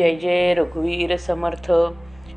जय जय रघुवीर समर्थ।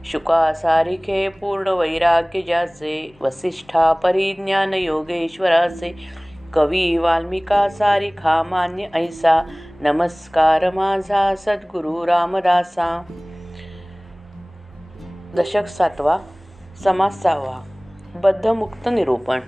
शुका सारिखे पूर्ण वैराग्य ज्याचे वसिष्ठा परिज्ञान योगेश्वराचे। कवी वाल्मिका सारिखा मान्य ऐसा नमस्कार माझा सद्गुरु रामदासा। दशक सातवा समास सहावा बद्धमुक्त निरूपण।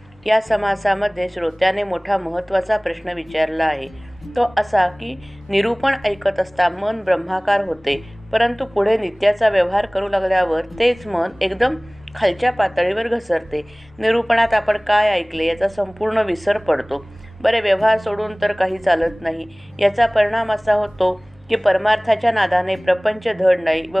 या समासामध्ये श्रोत्याने मोठा महत्त्वाचा प्रश्न विचारला आहे. तो असा की निरूपण ऐकत असता मन ब्रह्माकार होते. परंतु पुढे नित्याचा व्यवहार करू लागल्यावर तेच मन एकदम खालच्या पातळीवर घसरते. निरूपणात आपण काय ऐकले याचा संपूर्ण विसर पडतो. बरे व्यवहार सोडून तर काही चालत नाही. याचा परिणाम असा होतो की परमार्थाच्या नादाने प्रपंच धड नाही व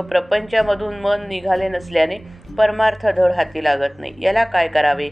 प्रपंचामधून मन निघाले नसल्याने परमार्थ धड हाती लागत नाही. याला काय करावे?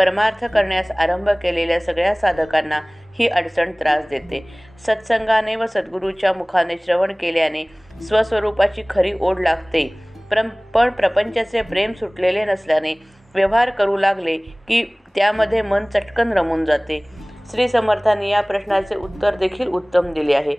परमार्थ करण्यास आरंभ केलेल्या सगळ्या साधकांना ही अडचण त्रास देते. सत्संगाने व सद्गुरूच्या मुखाने श्रवण केल्याने स्वस्वरूपाची खरी ओढ लागते. प्र पण प्रपंचाचे प्रेम सुटलेले नसल्याने व्यवहार करू लागले की त्यामध्ये मन चटकन रमून जाते. श्री समर्थांनी या प्रश्नाचे उत्तर देखील उत्तम दिले आहे.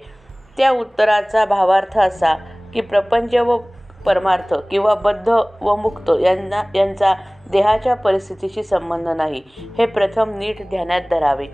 त्या उत्तराचा भावार्थ असा की प्रपंच व परमार्थ किंवा बद्ध व मुक्त यांना यांचा देहाच्या परिस्थितीशी संबंध नाही. हे प्रथम नीट ध्यानात धरावे.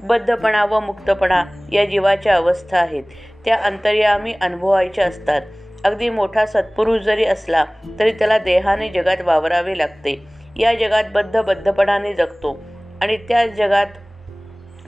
बद्धपणा व मुक्तपणा या जीवाच्या अवस्था आहेत. त्या अंतर्यामी अनुभवायच्या असतात. अगदी मोठा सत्पुरुष जरी असला तरी त्याला देहाने जगात वावरावे लागते. या जगात बद्ध बद्धपणाने जगतो. आणि त्या जगात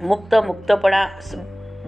मुक्त मुक्तपणा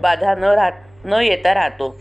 बाधा न राहत न येता राहतो.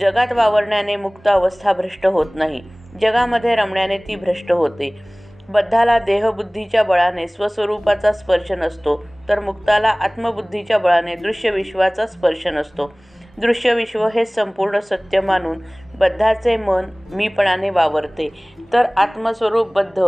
जगात वावरण्याने मुक्त अवस्था भ्रष्ट होत नाही. जगामध्ये रमण्याने ती भ्रष्ट होते. बद्धाला देहबुद्धीच्या बळाने स्वस्वरूपाचा स्पर्श नसतो तर मुक्ताला आत्मबुद्धीच्या बळाने दृश्य विश्वाचा स्पर्श नसतो. दृश्य विश्व हे संपूर्ण सत्य मानून बद्धाचे मन मीपणाने वावरते. तर आत्मस्वरूप बद्ध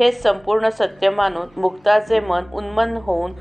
हे संपूर्ण सत्य मानून मुक्ताचे मन उन्मन होऊन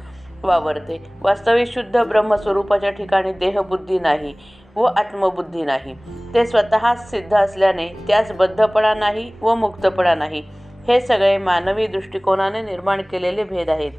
वावरते. वास्तविक शुद्ध ब्रह्मस्वरूपाच्या ठिकाणी देहबुद्धी नाही. व आत्मबुद्धी नाही. ते स्वतःच सिद्ध असल्याने त्यास बद्धपणा नाही व मुक्तपणा नाही. हे सगळे मानवी दृष्टिकोनाने निर्माण केलेले भेद आहेत.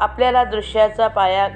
आपल्याला दृश्याचा पाया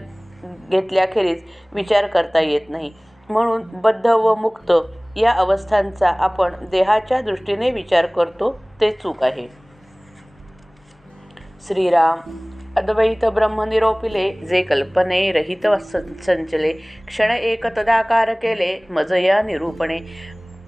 घेतल्याखेरीज विचार करता येत नाही. म्हणून बद्ध व मुक्त या अवस्थांचा आपण देहाच्या दृष्टीने विचार करतो ते चूक आहे. श्रीराम अद्वैत ब्रह्मनिरोपिले जे कल्पने रहित संचले क्षण एक तदाकार केले मजया निरूपणे.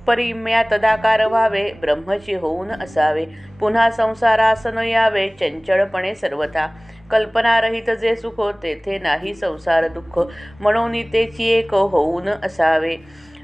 परिम्या तदाकार व्हावे ब्रह्मची होऊन असावे. पुन्हा संसारासन यावे चंचळपणे सर्वथा. कल्पनारहित जे सुख तेथे नाही संसार दुःख. म्हणून तेची एक होऊन असावे.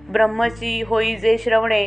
ब्रह्मची होई जे श्रवणे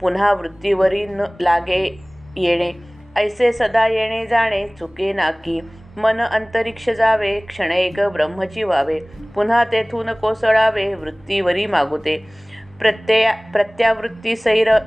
पुन्हा वृत्तीवरी न लागे येणे. ऐसे सदा येणे जाणे चुके नाकी. मन अंतरिक्ष जावे क्षणैक ब्रह्मची व्हावे पुन्हा तेथून कोसळावे वृत्तीवरी मागुते. प्रत्यया प्रत्यावृत्ती सैर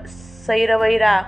सैरवैरा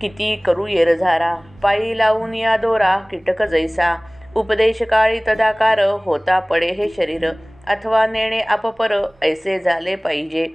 किती करू येरझारा. पायी लावून या दोरा कीटक जैसा. उपदेश काळी तदाकार होता पडे हे शरीर. अथवा नेणे अपपर ऐसे झाले पाहिजे.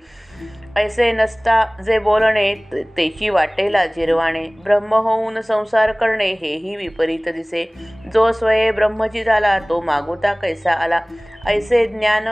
ऐसे नसता जे बोलणे तेची वाटेला जिरवाणे ब्रह्म होऊन संसार करणे हेही विपरीत दिसे. जो स्वये ब्रह्मची झाला तो मागुता कैसा आला. ऐसे ज्ञान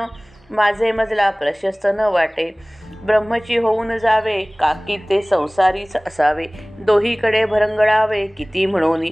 माझे मजला प्रशस्त न वाटे. ब्रह्मची होऊन जावे काकी ते संसारीच असावे. दोहीकडे भरंगळावे किती म्हणून.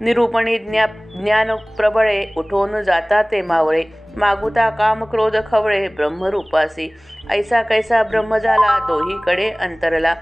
निरूपणी ज्ञा ज्ञान प्रबळे उठून जाता ते मावळे. मागुता काम क्रोध खवळे ब्रह्मरूपासी. ऐसा कैसा ब्रह्म झाला दोहीकडे अंतरला.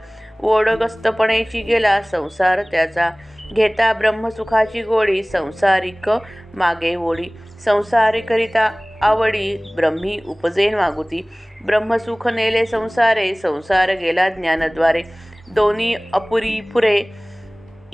ओढगस्तपणेची गेला संसार त्याचा. घेता ब्रह्मसुखाची गोडी संसारिक मागे ओढी. संसारिकरिता आवडी ब्रह्मी उपजेन मागुती. ब्रह्मसुख नेले संसारे संसार गेला ज्ञानद्वारे. दोन्ही अपुरी पुरे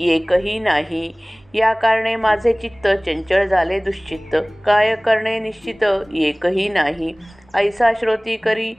एकही नाही. या कारणे माझे चित्त चंचल झाले दुश्चित्त. काय करणे निश्चित? एकही नाही. ऐसा श्रोती करी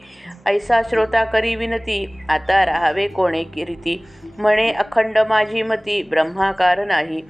ऐसा श्रोता करी विनती. आता राहावे कोणे रीती म्हणे अखंड माझी मती ब्रह्माकार नाही.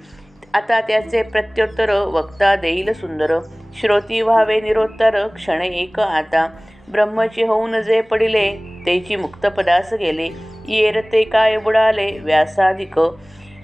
आता त्याचे प्रत्युत्तर वक्ता देईल सुंदर. श्रोती व्हावे निरोत्तर क्षण एक आता. ब्रह्मची होऊन जे पडिले तेची मुक्तपदास गेले. येरते काय बुडाले व्यासाधिक.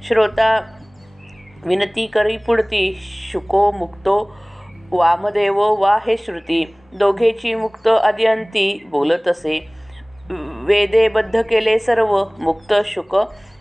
श्रोता विनती करी पुढती शुको मुक्तो वामदेव वा हे श्रुती. दोघेची मुक्त अद्यंती बोलत असे. वेदे बद्ध केले सर्व मुक्त शुक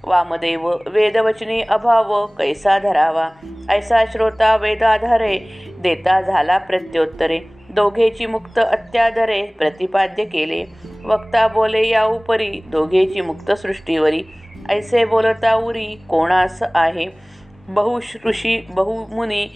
वामदेव. वेदवचनी अभाव कैसा धरावा? ऐसा श्रोता वेदाधारे देता झाला प्रत्योत्तरे. दोघेची मुक्त अत्याधरे प्रतिपाद्य केले. वक्ता बोले या उपरी दोघेची मुक्त सृष्टीवरी. ऐसे बोलता उरी कोणास आहे? बहु ऋषी बहुमुनी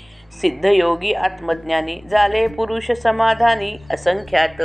सिद्धयोगी आत्मज्ञानी झाले पुरुष समाधानी असंख्यात.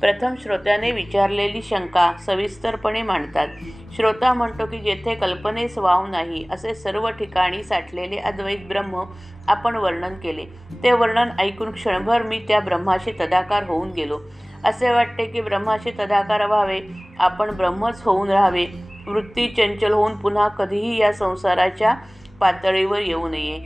प्रथम श्रोत्याने विचारलेली शंका सविस्तरपणे मांडतात. श्रोता म्हणतो की जेथे कल्पनेस वाव नाही असे सर्व ठिकाणी साठलेले अद्वैत ब्रह्म आपण वर्णन केले. ते वर्णन ऐकून क्षणभर मी त्या ब्रह्माशी तदाकार होऊन गेलो. असे वाटते की ब्रह्माशी तदाकार व्हावे. आपण ब्रह्मच होऊन राहावे. वृत्ती चंचल होऊन पुन्हा कधीही या संसाराच्या पातळीवर येऊ नये.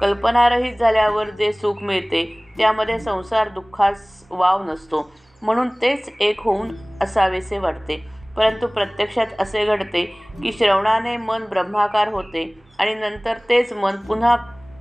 कल्पनारहित झाल्यावर जे सुख मिळते त्यामध्ये संसार दुःखास वाव नसतो. म्हणून तेच एक होऊन असावेसे वाटते. परंतु प्रत्यक्षात असे घडते की श्रवणाने मन ब्रह्माकार होते आणि नंतर तेच मन पुन्हा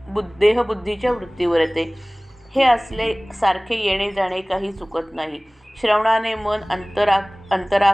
बुद्ध देहबुद्धीच्या वृत्तीवर येते. हे असले सारखे येणे जाणे काही चुकत नाही. श्रवणाने मन अंतरा अंतरा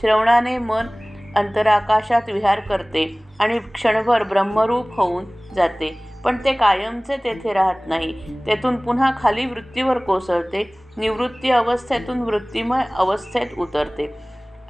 श्रवणाने मन अंतराकाशात विहार करते आणि क्षणभर ब्रह्मरूप होऊन जाते. पण ते कायमचे तेथे राहत नाही. तेथून पुन्हा खाली वृत्तीवर कोसळते. निवृत्ती अवस्थेतून वृत्तिमय अवस्थेत उतरते.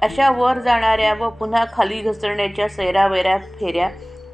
अशा वर जाणाऱ्या व पुन्हा खाली घसरण्याच्या सैरावैऱ्या फेऱ्या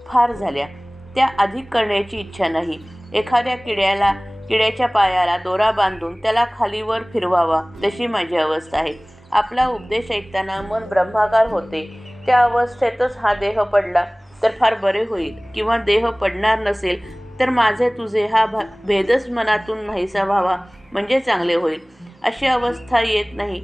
फार झाल्या. त्या अधिक करण्याची इच्छा नाही. एखाद्या किड्याला किड्याच्या पायाला दोरा बांधून त्याला खालीवर फिरवावा तशी माझी अवस्था आहे. आपला उपदेश ऐकताना मन ब्रह्माकार होते. त्या अवस्थेतच हा देह पडला तर फार बरे होईल. किंवा देह पडणार नसेल तर माझे तुझे हा भा भेदच मनातून नाहीसा व्हावा म्हणजे चांगले होईल. अशी अवस्था येत नाही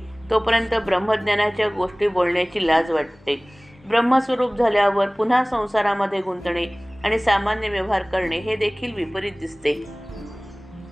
तोपर्यंत ब्रह्मज्ञानाच्या गोष्टी बोलण्याची लाज वाटते. ब्रह्मस्वरूप झाल्यावर पुन्हा संसारामध्ये गुंतणे आणि सामान्य व्यवहार करणे हे देखील विपरीत दिसते.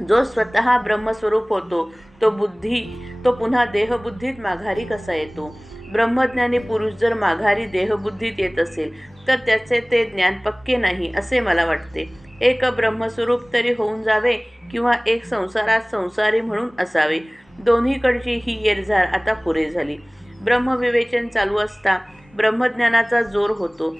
जो स्वतः ब्रह्मस्वरूप होतो तो बुद्धी तो पुन्हा देहबुद्धीत माघारी कसा येतो? ब्रह्मज्ञानी पुरुष जर माघारी देहबुद्धीत येत असेल तर त्याचे ते ज्ञान पक्के नाही असे मला वाटते. एक ब्रह्मस्वरूप तरी होऊन जावे किंवा एक संसारात संसारी म्हणून असावे. दोन्हीकडची ही येरझार आता पुरे झाली. ब्रह्मविवेचन चालू असता ब्रह्मज्ञानाचा जोर होतो.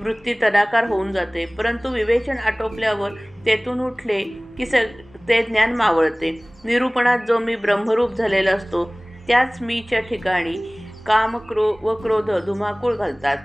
वृत्ती तदाकार होऊन जाते परंतु विवेचन आटोपल्यावर तेथून उठले की स ते ज्ञान मावळते. निरूपणात जो मी ब्रह्मरूप झालेला असतो त्याच मीच्या ठिकाणी काम क्रो व क्रोध धुमाकूळ घालतात.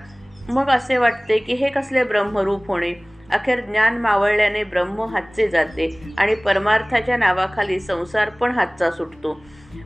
मग असे वाटते की हे कसले ब्रह्मरूप होणे? अखेर ज्ञान मावळल्याने ब्रह्म हातचे जाते आणि परमार्थाच्या नावाखाली संसार पण हातचा सुटतो.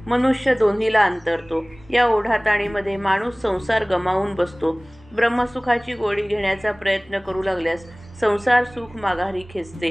मनुष्य दोन्हीला अंतरतो. या ओढाताणीमध्ये माणूस संसार गमावून बसतो. ब्रह्मसुखाची गोडी घेण्याचा प्रयत्न करू लागल्यास संसार सुख माघारी खेचते.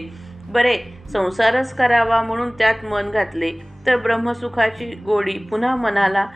बरे संसारच करावा म्हणून त्यात मन घातले तर ब्रह्मसुखाची गोडी पुन्हा मनाला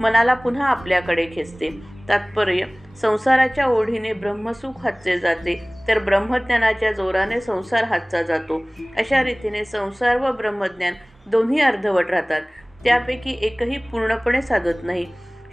मनाला पुन्हा आपल्याकडे खेचते. तात्पर्य संसाराच्या ओढीने ब्रह्मसुख हातचे जाते तर ब्रह्मज्ञानाच्या जोराने संसार हातचा जातो. अशा रीतीने संसार व ब्रह्मज्ञान दोन्ही अर्धवट राहतात. त्यापैकी एकही पूर्णपणे साधत नाही.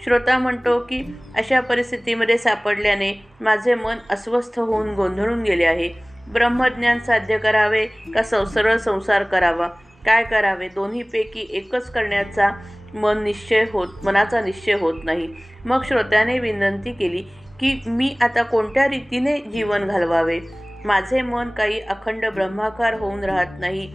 श्रोता म्हणतो की अशा परिस्थितीमध्ये सापडल्याने माझे मन अस्वस्थ होऊन गोंधळून गेले आहे. ब्रह्मज्ञान साध्य करावे का सं सरळ संसार करावा? काय करावे? दोन्हीपैकी एकच करण्याचा मन निश्चय होत मनाचा निश्चय होत नाही. मग श्रोत्याने विनंती केली की मी आता कोणत्या रीतीने जीवन घालवावे? माझे मन काही अखंड ब्रह्माकार होऊन राहत नाही.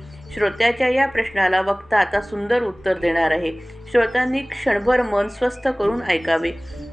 श्रोत्याच्या या प्रश्नाला वक्ता आता सुंदर उत्तर देणार आहे. श्रोत्यांनी क्षणभर मन स्वस्थ करून ऐकावे.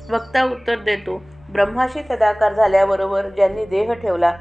वक्ता उत्तर देतो ब्रह्माशी तदाकार झाल्याबरोबर ज्यांनी देह ठेवला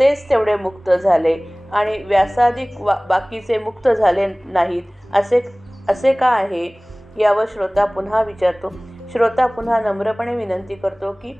तेच तेवढे मुक्त झाले आणि व्यासाधिक वा बाकीचे मुक्त झाले नाहीत असे असे का आहे? यावर श्रोता पुन्हा विचारतो. श्रोता पुन्हा नम्रपणे विनंती करतो की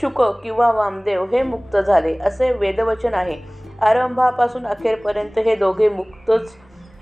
शुक किंवा वामदेव हे मुक्त झाले असे वेदवचन आहे. आरंभापासून अखेरपर्यंत हे दोघे मुक्तच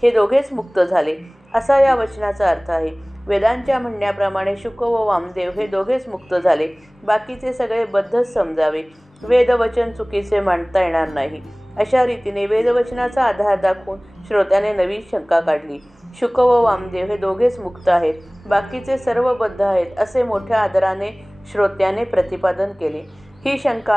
हे दोघेच मुक्त झाले असा या वचनाचा अर्थ आहे. वेदांच्या म्हणण्याप्रमाणे शुक व वामदेव हे दोघेच मुक्त झाले. बाकीचे सगळे बद्धच समजावे. वेदवचन चुकीचे मांडता येणार नाही. अशा रीतीने वेदवचनाचा आधार दाखवून श्रोत्याने नवी शंका काढली. शुक व वामदेव हे दोघेच मुक्त आहेत. बाकीचे सर्व बद्ध आहेत असे मोठ्या आदराने श्रोत्याने प्रतिपादन केले. ही शंका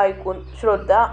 ऐकून श्रोता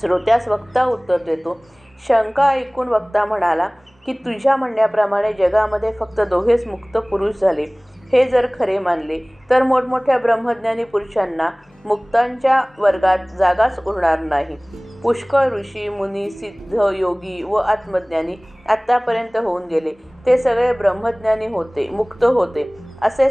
श्रोत्यास वक्ता उत्तर देतो. शंका ऐकून वक्ता म्हणाला की तुझ्या म्हणण्याप्रमाणे जगामध्ये फक्त दोघेच मुक्त पुरुष झाले. हे जर खरे मानले तर मोठमोठ्या ब्रह्मज्ञानी पुरुषांना मुक्तांच्या वर्गात जागाच उरणार नाही. पुष्कळ ऋषी मुनी सिद्ध योगी व आत्मज्ञानी आत्तापर्यंत होऊन गेले. ते सगळे ब्रह्मज्ञानी होते मुक्त होते. असे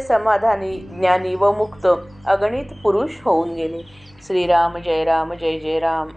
समाधानी ज्ञानी व मुक्त अगणित पुरुष होऊन गेले. श्रीराम जय राम जय जय राम.